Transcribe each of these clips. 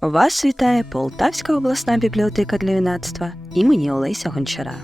Вас вітає Полтавська обласна бібліотека для юнацтва імені Олеся Гончара.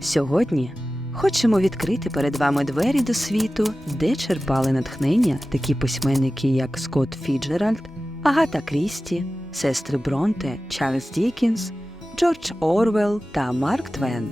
Сьогодні хочемо відкрити перед вами двері до світу, де черпали натхнення такі письменники, як Скотт Фіджеральд, Агата Крісті, сестри Бронте, Чарльз Дікінс, Джордж Орвелл та Марк Твен,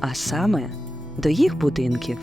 а саме до їх будинків.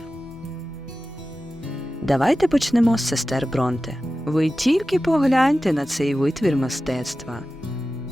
Давайте почнемо з сестер Бронте. Ви тільки погляньте на цей витвір мистецтва.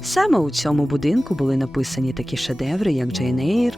Саме у цьому будинку були написані такі шедеври, як Джейн Ейр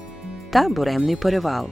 та Буремний перевал.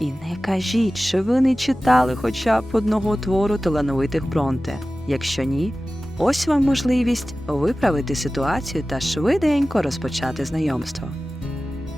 І не кажіть, що ви не читали хоча б одного твору талановитих Бронте. Якщо ні, ось вам можливість виправити ситуацію та швиденько розпочати знайомство.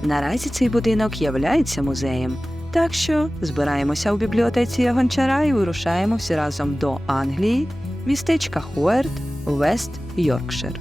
Наразі цей будинок являється музеєм, так що збираємося у бібліотеці Гончара і вирушаємо всі разом до Англії, містечка Хуерт, Вест Йоркшир.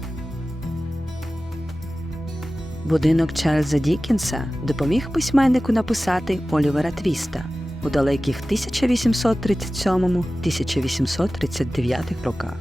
Будинок Чарльза Дікінса допоміг письменнику написати Олівера Твіста у далеких 1837-1839 роках.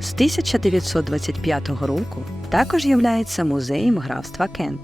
З 1925 року також являється музеєм графства Кент,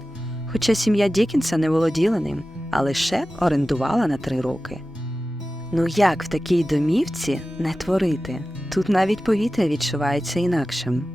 хоча сім'я Дікінса не володіла ним, а лише орендувала на три роки. Ну як в такій домівці не творити? Тут навіть повітря відчувається інакшим.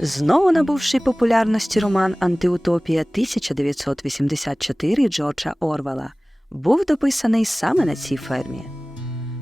Знову набувши популярності роман Антиутопія 1984 Джорджа Орвела був дописаний саме на цій фермі.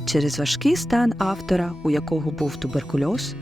Через важкий стан автора, у якого був туберкульоз,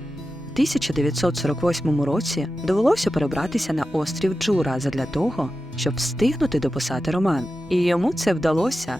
в 1948 році довелося перебратися на острів Джура задля того, щоб встигнути дописати роман. І йому це вдалося.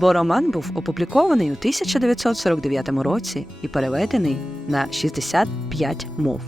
Бо роман був опублікований у 1949 році і переведений на 65 мов.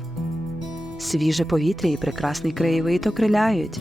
Свіже повітря і прекрасний краєвид окриляють.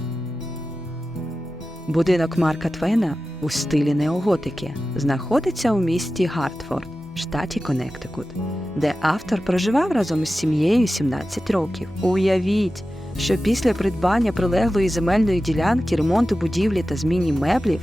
Будинок Марка Твена у стилі неоготики знаходиться у місті Гартфорд, штаті Коннектикут, де автор проживав разом із сім'єю 17 років. Уявіть, що після придбання прилеглої земельної ділянки, ремонту будівлі та зміні меблів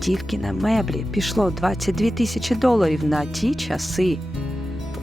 тільки на меблі пішло 22 тисячі доларів на ті часи.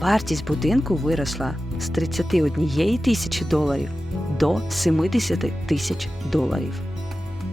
Вартість будинку виросла з 31 тисячі доларів до 70 тисяч доларів.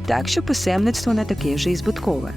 Так що писемництво не таке вже і збуткове.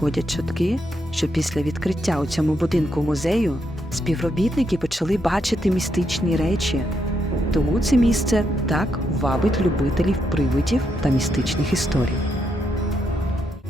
Ходять чутки, що після відкриття у цьому будинку музею співробітники почали бачити містичні речі, тому це місце так вабить любителів привидів та містичних історій.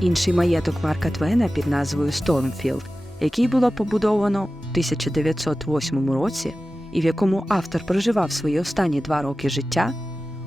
Інший маєток Марка Твена під назвою Стормфілд, який було побудовано у 1908 році і в якому автор проживав свої останні два роки життя,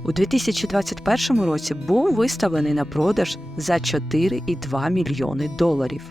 у 2021 році був виставлений на продаж за 4,2 мільйони доларів.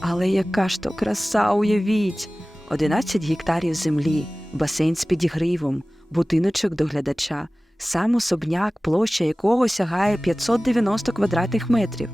Але яка ж то краса, уявіть! 11 гектарів землі, басейн з підігрівом, будиночок доглядача, сам особняк, площа якого сягає 590 квадратних метрів.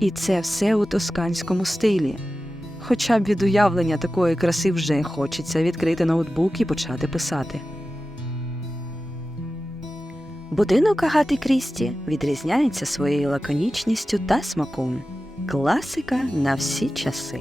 І це все у тосканському стилі. Хоча б від уявлення такої краси вже хочеться відкрити ноутбук і почати писати. Будинок Агати Крісті відрізняється своєю лаконічністю та смаком. Класика на всі часи.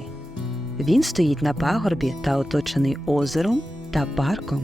Він стоїть на пагорбі та оточений озером та парком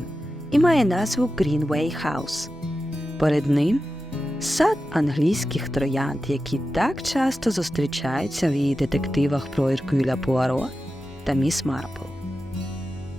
і має назву Greenway House. Перед ним сад англійських троянд, які так часто зустрічаються в її детективах про Іркюля Пуаро та Міс Марпл.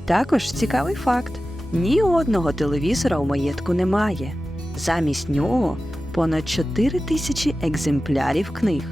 Також цікавий факт: ні одного телевізора у маєтку немає. Замість нього понад 4 тисячі екземплярів книг.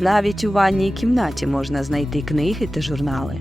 Навіть у ванній кімнаті можна знайти книги та журнали.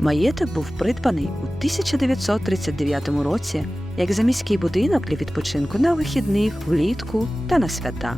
Маєток був придбаний у 1939 році як заміський будинок для відпочинку на вихідних, влітку та на свята.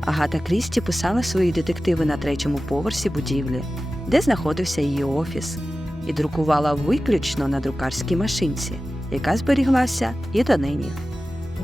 Агата Крісті писала свої детективи на третьому поверсі будівлі, де знаходився її офіс, і друкувала виключно на друкарській машинці, яка зберіглася і донині.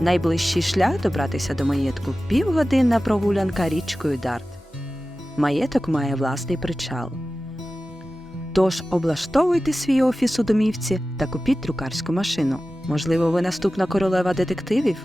Найближчий шлях добратися до маєтку півгодинна прогулянка річкою Дарт. Маєток має власний причал. Тож облаштовуйте свій офіс у домівці та купіть друкарську машину. Можливо, ви наступна королева детективів?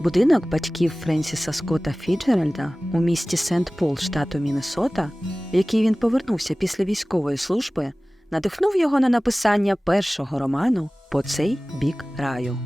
Будинок батьків Френсіса Скотта Фіджеральда у місті Сент Пол, штату Міннесота, в який він повернувся після військової служби, надихнув його на написання першого роману по цей бік раю.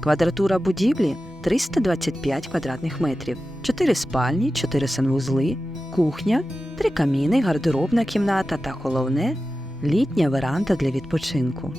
Квадратура будівлі 325 квадратних метрів, 4 спальні, 4 санвузли, кухня, 3 каміни, гардеробна кімната та головне літня веранда для відпочинку.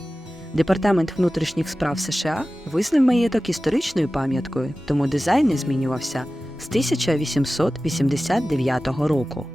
Департамент внутрішніх справ США визнав маєток історичною пам'яткою, тому дизайн не змінювався з 1889 року.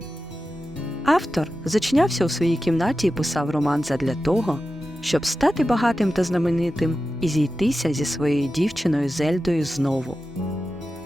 Автор зачинявся у своїй кімнаті і писав роман задля того, щоб стати багатим та знаменитим і зійтися зі своєю дівчиною Зельдою знову.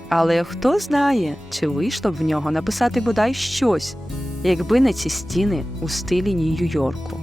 Але хто знає, чи вийшло б в нього написати бодай щось, якби не ці стіни у стилі Нью-Йорку.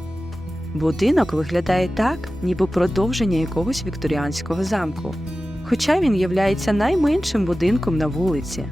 Будинок виглядає так, ніби продовження якогось вікторіанського замку, хоча він являється найменшим будинком на вулиці.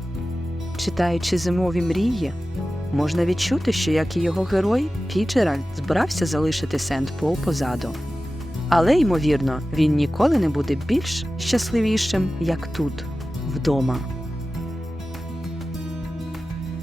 Читаючи зимові мрії, можна відчути, що як і його герой, Фіджеральд збирався залишити Сент-Пол позаду. Але, ймовірно, він ніколи не буде більш щасливішим, як тут, вдома.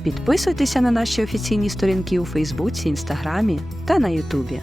Підписуйтеся на наші офіційні сторінки у Фейсбуці, Інстаграмі та на Ютубі.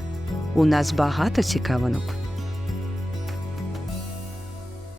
У нас багато цікавинок.